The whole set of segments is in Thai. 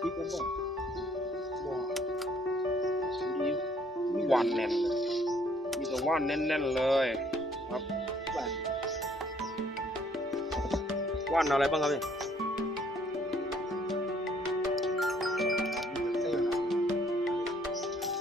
พื่อนบอกมีว่านแน่นเลยมีแต่ว่านแน่นๆเลย ครับบ้านว่านอะไรบ้างครับเนี่ย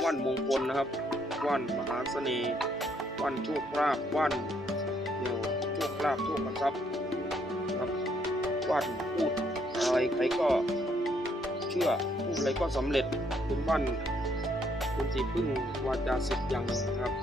ว่านมงคลนะครับว่านมหาเสน่ห์ว่านโชคลาภว่านเดี่ยวโชคลาภโชคทรัพย์ครับว่านพูดอะไรใครก็ เชื่อพูดอะไรก็สำเร็จเป็นว่านเป็นสีพึ่งวาจาสิทธิ์อย่างนะครับ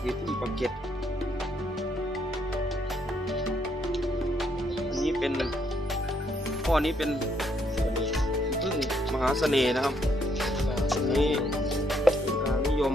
สีพึ่งประเก็ตอันนี้เป็นข้อนี้เป็นพึ่งมหาเสน่ห์นะครับอันนี้เป็นการนิยม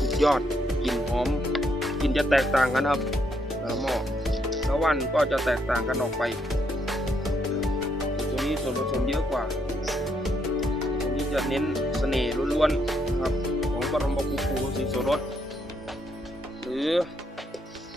สุดยอดกลิ่นหอมกลิ่นจะแตกต่างกันครับแต่ละหม้อแล้ววันก็จะแตกต่างกันออกไป ส่วนผสมเยอะกว่าตันนี้จะเน้นเสน่ห์ล้วนๆนะครับ ของบรมครูครูศรีโสรสหรือ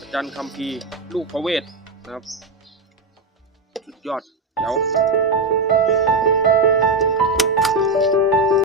อาจารย์คำพีลูกพระเวทนะครับ สุดยอดเดี๋ยว